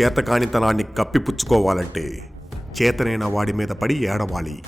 చేతకానితనాన్ని కప్పిపుచ్చుకోవాలంటే చేతనైన వాడి మీద పడి ఏడవాలి.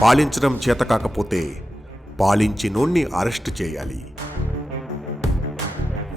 పాలించడం చేత కాకపోతే పాలించినోణ్ణి అరెస్ట్ చేయాలి.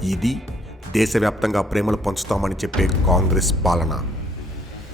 ఇది దేశవ్యాప్తంగా ప్రేమలు పంచుతామని చెప్పే కాంగ్రెస్ పాలన.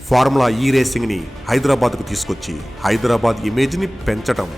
ఫార్ములా ఈ రేసింగ్ని హైదరాబాద్కు తీసుకొచ్చి హైదరాబాద్ ఇమేజ్ని పెంచటం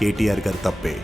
కేటీఆర్ గారి తప్పే.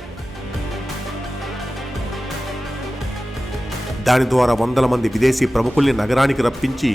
దాని ద్వారా వందల మంది విదేశీ ప్రముఖుల్ని నగరానికి రప్పించి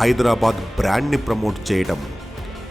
హైదరాబాద్ బ్రాండ్ని ప్రమోట్ చేయడం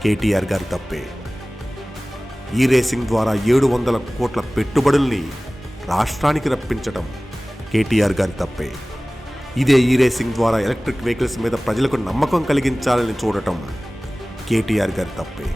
కేటీఆర్ గారి తప్పే. ఈ రేసింగ్ ద్వారా ఏడు వందల కోట్ల పెట్టుబడుల్ని రాష్ట్రానికి రప్పించడం కేటీఆర్ గారి తప్పే. ఇదే ఈ రేసింగ్ ద్వారా ఎలక్ట్రిక్ వెహికల్స్ మీద ప్రజలకు నమ్మకం కలిగించాలని చూడటం కేటీఆర్ గారి తప్పే.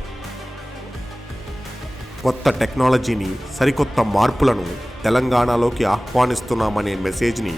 కొత్త టెక్నాలజీని సరికొత్త మార్పులను తెలంగాణలోకి ఆహ్వానిస్తున్నామనే మెసేజ్ని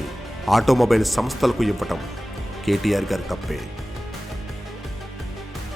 ఆటోమొబైల్ సంస్థలకు ఇవ్వటం కేటీఆర్ గారి తప్పే.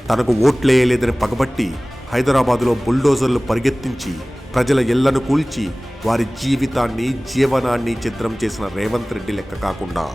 తనకు ఓట్లేయలేదని పగబట్టి హైదరాబాదులో బుల్డోజర్లు పరిగెత్తించి ప్రజల ఇళ్ళను కూల్చి వారి జీవితాన్ని జీవనాన్ని చిత్రం చేసిన రేవంత్ రెడ్డి లెక్క కాకుండా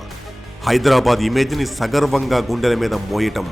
హైదరాబాద్ ఇమేజ్ని సగర్వంగా గుండెల మీద మోయటం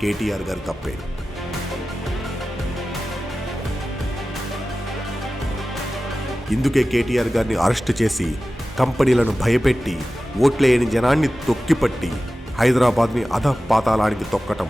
కేటీఆర్ గారి తప్పే. ఇందుకే కేటీఆర్ గారిని అరెస్ట్ చేసి కంపెనీలను భయపెట్టి ఓట్లేయని జనాన్ని తొక్కిపట్టి హైదరాబాద్ని అధ పాతాళానికి తొక్కటం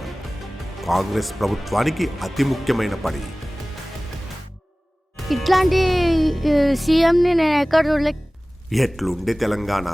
కాంగ్రెస్ ప్రభుత్వానికి అతి ముఖ్యమైన పని. ఇట్లాంటి సీఎంని నేను ఎక్కడ చూడలే. ఎట్లుండే తెలంగాణ?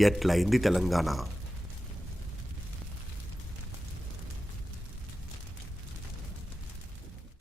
ఎట్లయింది తెలంగాణ?